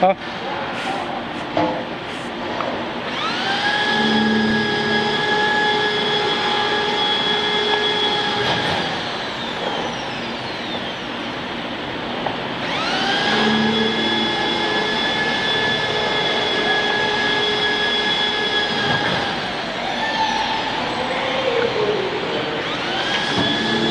Huh?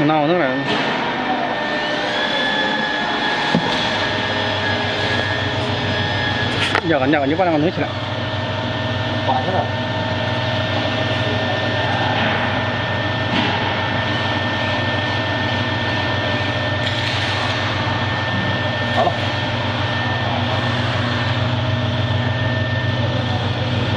nào nữa này giờ còn nhỏ như bao nhiêu nước chưa? ạ quá hết rồi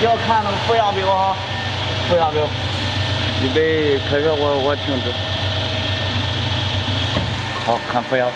就要看那个负压表哈，负压表，预备开始，我我停止。好看负压，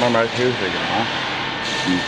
慢慢开始睡觉啊。嗯，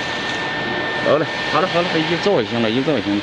好嘞，好嘞好嘞，一走就行了，一走就行了，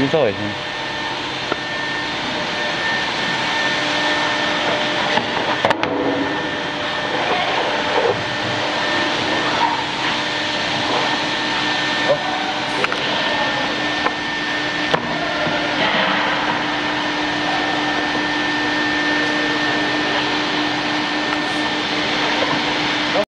一走就行。